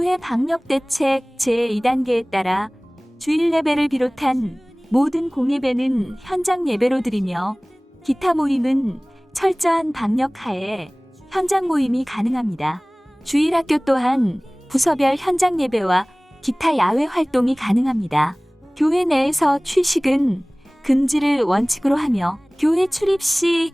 교회 방역 대책 제2단계에 따라 주일 예배를 비롯한 모든 공예배는 현장 예배로 드리며 기타 모임은 철저한 방역 하에 현장 모임이 가능합니다. 주일 학교 또한 부서별 현장 예배와 기타 야외 활동이 가능합니다. 교회 내에서 취식은 금지를 원칙으로 하며 교회 출입 시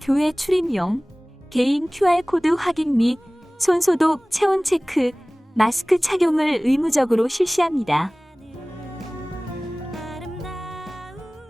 교회 출입용 개인 QR코드 확인 및 손소독 체온 체크 마스크 착용을 의무적으로 실시합니다.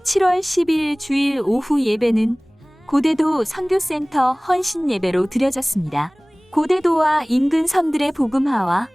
7월 10일 주일 오후 예배는 고대도 선교센터 헌신 예배로 드려졌습니다. 고대도와 인근 섬들의 복음화와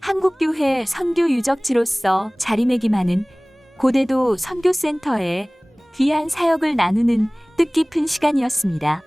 한국교회 선교 유적지로서 자리매김하는 고대도 선교센터에 귀한 사역을 나누는 뜻깊은 시간이었습니다.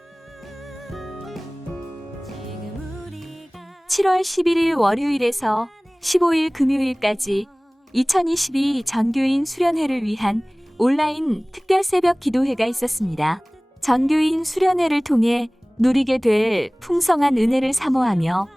7월 11일 월요일에서 15일 금요일까지 2022 전교인 수련회를 위한 온라인 특별 새벽 기도회가 있었습니다. 전교인 수련회를 통해 누리게 될 풍성한 은혜를 사모하며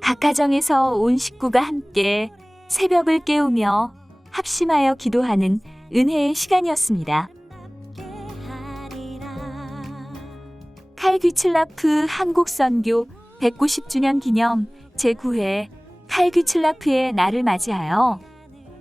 각 가정에서 온 식구가 함께 새벽을 깨우며 합심하여 기도하는 은혜의 시간이었습니다. 칼 귀칠라프 한국 선교 190주년 기념 제9회 칼 귀칠라프의 날을 맞이하여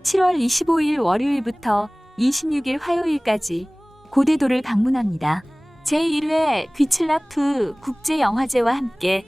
7월 25일 월요일부터 26일 화요일까지 고대도를 방문합니다. 제1회 귀칠라프 국제영화제와 함께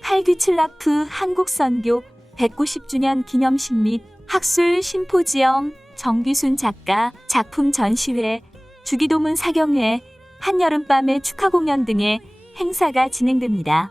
칼 귀칠라프 한국 선교 190주년 기념식 및 학술 심포지엄 정기순 작가 작품 전시회 주기도문 사경회 한여름밤의 축하 공연 등의 행사가 진행됩니다.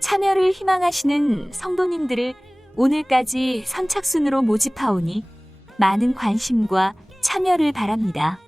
참여를 희망하시는 성도님들을 오늘까지 선착순으로 모집하오니 많은 관심과 참여를 바랍니다.